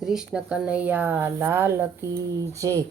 કૃષ્ણ કનૈયા, લાલ કી જે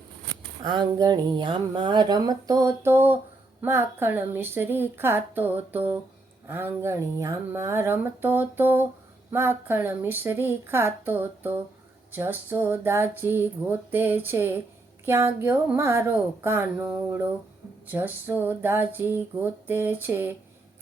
આંગણિયામાં રમતો તો, માખણ મિશ્રી ખાતો તો. આંગણિયામાં રમતો તો, માખણ મિશ્રી ખાતો તો. જસોદાજી ગોતે છે, ક્યાં ગયો મારો કાનુડો? જસોદાજી ગોતે છે,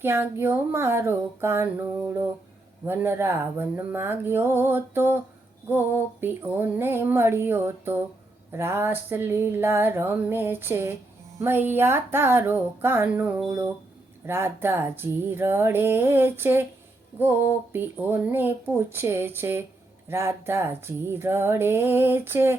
ક્યાં ગયો મારો કાનુડો? વનરાવનમાં ગયો તો ગોપીઓને મળ્યો તો રાસલીલા રમે છે. મૈયા તારો કાનુડો રાધાજી રડે છે. ગોપીઓને પૂછે છે, રાધાજી રડે છે?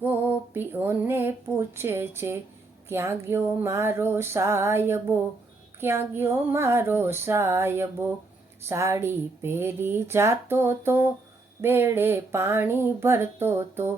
ગોપીઓને પૂછે છે, ક્યાં ગયો મારો સાયબો? ક્યાં ગયો મારો સાયબો? સાડી પહેરી જાતો તો બેડે પાણી ભરતો તો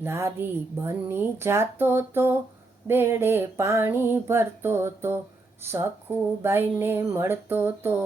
નારી બની જાતો તો, બેડે પાણી ભરતો તો, સખુબાઈને મળતો તો,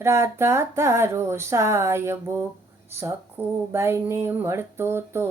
રાધા તારો સાયબો, સખુબાઈને મળતો તો,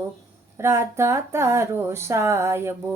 રાધા તારો સાયબો,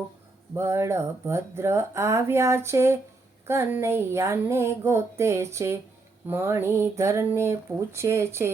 બળભદ્ર આવ્યા છે, કનૈયાને ગોતે છે, મણિધરને પૂછે છે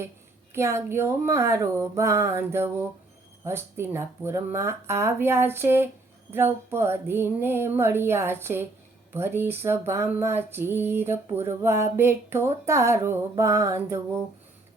ક્યાં ગયો મારો બાંધવો? હસ્તિનાપુરમાં આવ્યા છે, દ્રૌપદીને મળ્યા છે. ભરી સભામાં ચીર પૂરવા બેઠો તારો બાંધવો.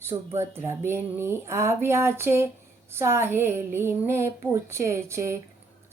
સુભદ્રાબેની આવ્યા છે, સાહેલીને પૂછે છે,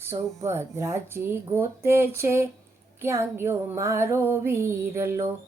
સૌભદ્રાજી ગોતે છે, ક્યાં ગયો મારો વીરલો?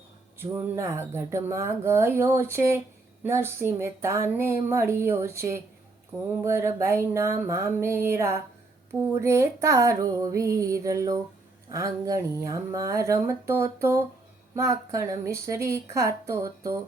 જૂનાગઢમાં ગયો છે નરસિંહ મહેતાને મળ્યો છે. કુંવરબાઈના મામેરા, પૂરે તારો વીરલો. આંગણિયામાં રમતો તો, માખણ મિશ્રી ખાતો તો.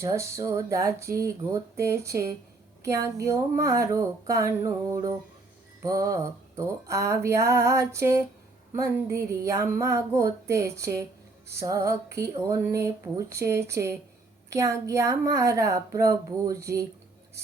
જસોદાજી ગોતે છે, ક્યાં ગયો મારો કાનુડો? ભક્તો આવ્યા છે, મંદિરિયામાં ગોતે છે. સખીઓને પૂછે છે ક્યાં ગયા મારા પ્રભુજી?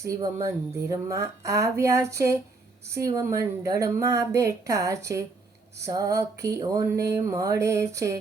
શિવ મંદિરમાં આવ્યા છે. શિવ મંડળમાં બેઠા છે. સખીઓને મળે છે.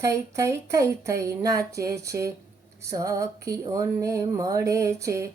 થઈ થઈ થઈ થઈ નાચે છે. સખીઓને મળે છે.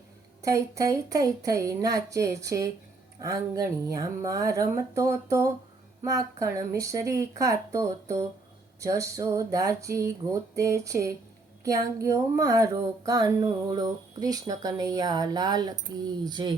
થઈ થઈ થઈ થઈ નાચે છે. આંગણિયામાં રમતો તો, માખણ મિશ્રી ખાતો તો જસોદાજી ગોતે છે. ક્યાં ગયો મારો કાનુડો? કૃષ્ણ કનૈયા લાલ કી જય.